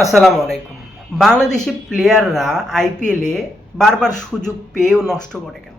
আসসালামু আলাইকুম। বাংলাদেশি প্লেয়াররা আইপিএলে বারবার সুযোগ পেয়েও নষ্ট করে কেন?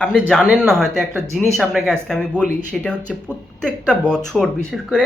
আপনি জানেন না হয়তো একটা জিনিস আপনাকে আজকে আমি বলি, সেটা হচ্ছে প্রত্যেকটা বছর, বিশেষ করে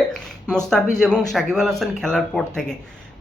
মোস্তাফিজ এবং সাকিব আল হাসান খেলার পর থেকে,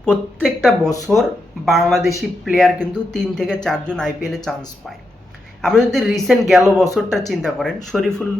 প্রত্যেকটা বছর বাংলাদেশি প্লেয়ার কিন্তু তিন থেকে চারজন আইপিএলে চান্স পায়। আপনি যদি রিসেন্ট গেল বছরটা চিন্তা করেন, শরীফুল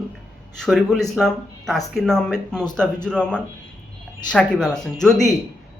শরীফুল ইসলাম, তাসকিন আহমেদ, মুস্তাফিজুর রহমান, সাকিব আল হাসান, যদি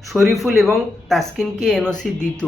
শরীফুল এবং তাসকিনকে এনওসি দিত।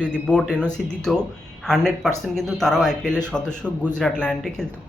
যদি বোর্ড এনওসি দিত, হান্ড্রেড পার্সেন্ট কিন্তু তারাও আইপিএলের সদস্য গুজরাট লায়ন্সে খেলতো।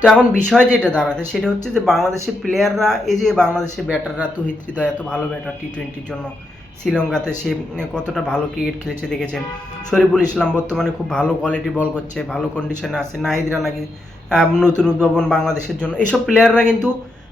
তো এখন বিষয় যেটা দাঁড়াতে, সেটা হচ্ছে যে বাংলাদেশের প্লেয়াররা এই যে বাংলাদেশের ব্যাটাররা তুহিত হৃদয় এত ভালো ব্যাটার টি টোয়েন্টির জন্য, শ্রীলঙ্কাতে সে কতটা ভালো ক্রিকেট খেলেছে দেখেছেন। শরীফুল ইসলাম বর্তমানে খুব ভালো কোয়ালিটি বল করছে, ভালো কন্ডিশনে আছে। নাহিদরা নাকি নতুন উদ্ভাবন বাংলাদেশের জন্য। এসব প্লেয়াররা কিন্তু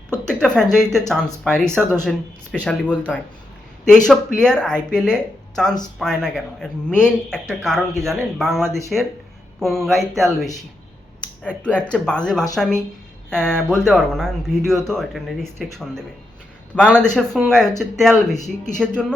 প্রত্যেকটা ফ্র্যাঞ্চাইজিতে চান্স পায়। রিসাদ হোসেন স্পেশালি বলতে হয়। তো এইসব প্লেয়ার আইপিএলে চান্স পায় না কেন? এর মেন একটা কারণ কি জানেন? বাংলাদেশের পঙ্গাই তেল বেশি। একটু একটা বাজে ভাষা আমি বলতে পারব না। ভিডিও তো এটা রেস্ট্রিকশন দেবে। বাংলাদেশের ফোঙ্গায় হচ্ছে তেল বেশি। কিসের জন্য?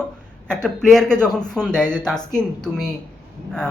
একটা প্লেয়ারকে যখন ফোন দেয় যে, তাসকিন, তুমি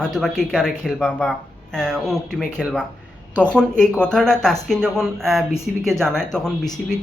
হয়তো বা কে কারে খেলবা বা অমুক টিমে খেলবা। তখন এই কথাটা তাসকিন যখন বিসিবিকে জানায়, তখন বিসিবি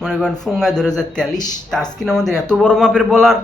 মনে করেন ফোঙ্গায় ধরে যায় তেলিশ তাসকিন আমাদের এত বড় মাপের বলার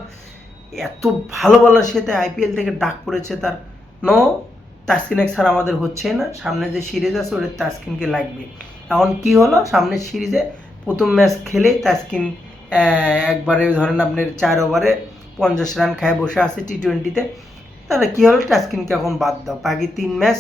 এত ভালো বলার সাথে আইপিএল থেকে ডাক পড়েছে তার। নো তাসকিন এক ছাড়া আমাদের হচ্ছে না। সামনে যে সিরিজ আছে ওটা তাসকিনকে লাগবে। এখন কি হলো? সামনের সিরিজে প্রথম ম্যাচ খেলেই তাসকিন একবারে ধরেন আপনার চার ওভারে পঞ্চাশ রান খায় বসে আছে টি টোয়েন্টিতে তাহলে কী হলো? তাসকিনকে এখন বাদ দাও। বাকি তিন ম্যাচ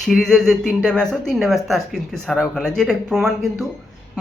সিরিজের যে তিনটা ম্যাচ হয়, তিনটা ম্যাচ তাসকিনকে ছাড়াও খেলা। যেটা প্রমাণ কিন্তু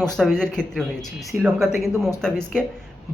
মোস্তাফিজের ক্ষেত্রে হয়েছিল। শ্রীলঙ্কাতে কিন্তু মোস্তাফিজকে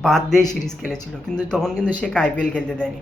বাদ দিয়ে সিরিজ খেলেছিল, কিন্তু তখন কিন্তু সে আইপিএল খেলতে দেয়নি।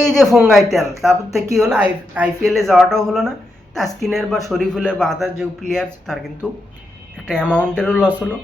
এই যে ফোঙ্গাই তেল, তারপর থেকে কী হলো? আই আইপিএলে যাওয়াটাও হলো না। তাসকিনের বা শরীফুলের বা আদার যে প্লেয়ার তার কিন্তু একটা অ্যামাউন্টেরও লস হলো।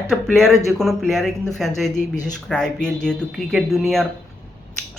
একটা প্লেয়ারের যে কোনো প্লেয়ারের কিন্তু ফ্র্যাঞ্চাইজি বিশেষ করে আইপিএল যেহেতু ক্রিকেট দুনিয়ার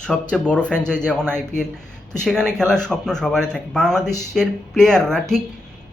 সবচেয়ে বড় ফ্র্যাঞ্চাইজি এখন আইপিএল তো সেখানে খেলার স্বপ্ন সবারই থাকে। বাংলাদেশের প্লেয়াররা ঠিক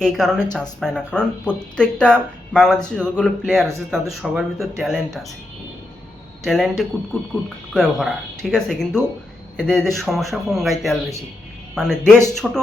এই কারণে চান্স পায় না। কারণ প্রত্যেকটা বাংলাদেশে যতগুলো প্লেয়ার আছে, তাদের সবার ভিতর ট্যালেন্ট আছে। ট্যালেন্টে কুটকুট কুটকুট করে ভরা, ঠিক আছে? কিন্তু এদের এদের সমস্যা ফোঙ্গাই তেল বেশি। মানে দেশ ছোট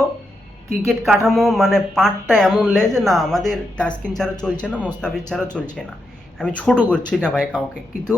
ক্রিকেট কাঠামো মানে পার্টটা এমন লে যে, না, আমাদের তাসকিন ছাড়া চলছে না, মোস্তাফিজ ছাড়া চলছে না। আমি ছোট করছি না ভাই কাউকে। কিন্তু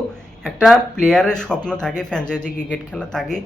একটা প্লেয়ারের স্বপ্ন থাকে ফ্র্যাঞ্চাইজি ক্রিকেট খেলা তাকে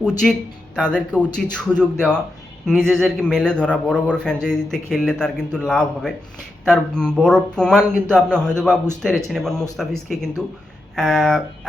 উচিত তাদেরকে উচিত সুযোগ দেওয়া। নিজেদেরকে মেলে ধরা, বড় বড় ফ্র্যাঞ্চাইজিতে খেললে তার কিন্তু লাভ হবে। তার বড় প্রমাণ কিন্তু আপনি হয়তো বা বুঝতে পেরেছেন এবার মোস্তাফিজকে কিন্তু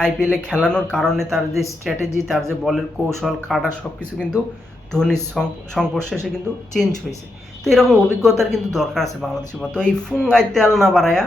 আইপিএলে খেলানোর কারণে তার যে স্ট্র্যাটেজি তার যে বলের কৌশল, কাটা সব কিছু কিন্তু ধোনির সংস্পর্শে এসে কিন্তু চেঞ্জ হয়েছে। তো এরকম অভিজ্ঞতার কিন্তু দরকার আছে বাংলাদেশে তো এই ফুঙ্গাই তেল না বাড়ায়া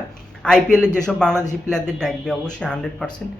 আইপিএলের যেসব বাংলাদেশি প্লেয়ারদের ডাকবে, অবশ্যই হান্ড্রেড পার্সেন্ট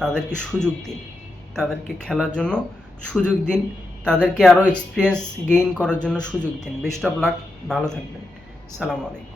তাদেরকে সুযোগ দিন। তাদেরকে খেলার জন্য সুযোগ দিন। তাদেরকে আরও এক্সপিরিয়েন্স গেইন করার জন্য সুযোগ দিন। বেস্ট অফ লাক ভালো থাকবেন। সালাম আলাইকুম।